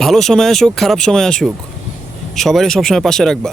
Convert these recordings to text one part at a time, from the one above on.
ভালো সময় আসুক, খারাপ সময় আসুক সবারই সবসময় পাশে রাখবা।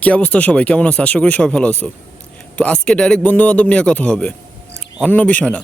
কী অবস্থা সবাই? কেমন আছে? আশা করি সবাই ভালো আছো। তো আজকে ডাইরেক্ট বন্ধু বান্ধব নিয়ে কথা হবে। অন্য বিষয় না।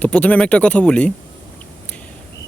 তো প্রথমে আমি একটা কথা বলি।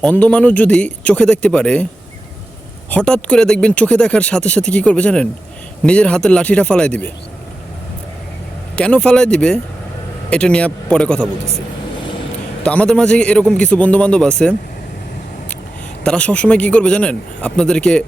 অন্ধ মানুষ যদি চোখে দেখতে পারে, হঠাৎ করে দেখবেন চোখে দেখার সাথে সাথে কী করবে জানেন? নিজের হাতের লাঠিটা ফালাই দিবে। কেন ফালাই দিবে? এটা নিয়ে পরে কথা বলতেছি। তো আমাদের মাঝে এরকম কিছু বন্ধু বান্ধব আছে। তারা সবসময় কী করবে জানেন? আপনাদেরকে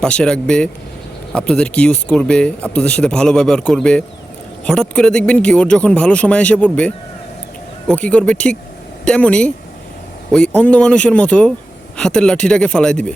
পাশে রাখবে, আপনাদের আপনাদেরকে ইউজ করবে, আপনাদের সাথে ভালো ব্যবহার করবে। হঠাৎ করে দেখবেন কি, ওর যখন ভালো সময় এসে পড়বে, ও কী করবে? ঠিক তেমনি ওই অন্ধ মানুষের মতো হাতের লাঠিটাকে ফালাই দিবে।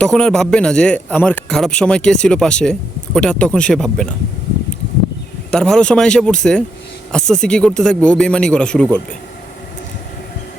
তখন আর ভাববে না যে আমার খারাপ সময় কে ছিল পাশে, ওটা তখন সে ভাববে না। তার ভালো সময় এসে পড়ছে আস্তে আস্তে কী করতে থাকবে? ও বেমানি করা শুরু করবে।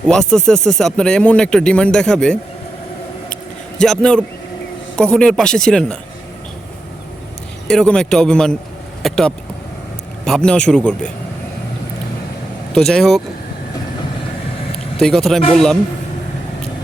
ও আস্তে আস্তে আস্তে আস্তে আপনার এমন একটা ডিমান্ড দেখাবে যে আপনি ওর কখনই ওর পাশে ছিলেন না। এরকম একটা অভিমান, একটা ভাব নেওয়া শুরু করবে। তো যাই হোক, তো এই কথাটা আমি বললাম,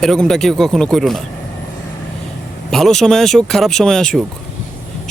এরকমটা কেউ কখনো করো না। ভালো সময় আসুক, খারাপ সময় আসুক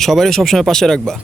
সবারই সবসময় পাশে রাখবা।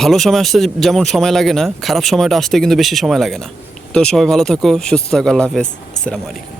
ভালো সময় আসতে যেমন সময় লাগে না, খারাপ সময়টা আসতে কিন্তু বেশি সময় লাগে না। তো সবাই ভালো থাকো, সুস্থ থাকো, আল্লাহ হাফেজ। আসসালামু আলাইকুম।